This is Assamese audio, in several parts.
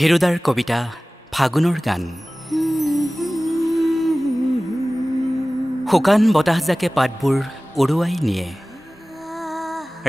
হিৰুদাৰ কবিতা ফাগুনৰ গান। শুকান বতাহজাকে পাতবোৰ উৰুৱাই নিয়ে।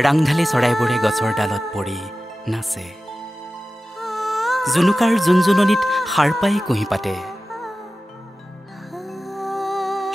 ৰাংঢালী চৰাইবোৰে গছৰ ডালত পৰি নাচে। জুনুকাৰ জোনজুননিত সাৰ পাই কুঁহি পাতে।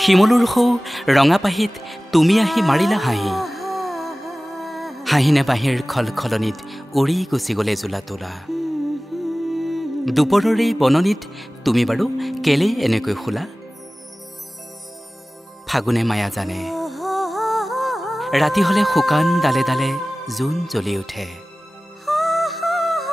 শিমলুৰ সৌ ৰঙা পাহিত তুমি আহি মাৰিলা হাঁহি। হাঁহিনে বাঁহীৰ খলখলনিত উৰি গুচি গ'লে জোলা তোলা। দুপৰৰে বননিত তুমি বাৰু কেলেই এনেকৈ শুলা? ফাগুনে মায়া জানে। ৰাতি হ'লে শুকান ডালে ডালে জোন জ্বলি উঠে।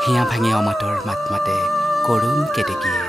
হিয়া ভাঙি অমাতৰ মাত মাতে কৰুণ কেতেকীয়ে।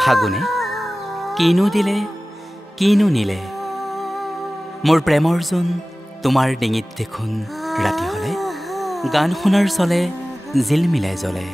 ফাগুনে কিনো দিলে কিনো নিলে? মোৰ প্ৰেমৰ জোন তোমাৰ ডিঙিত দেখোন ৰাতি হ'লে গান শুনাৰ চলে জিলমিলাই জ্বলে।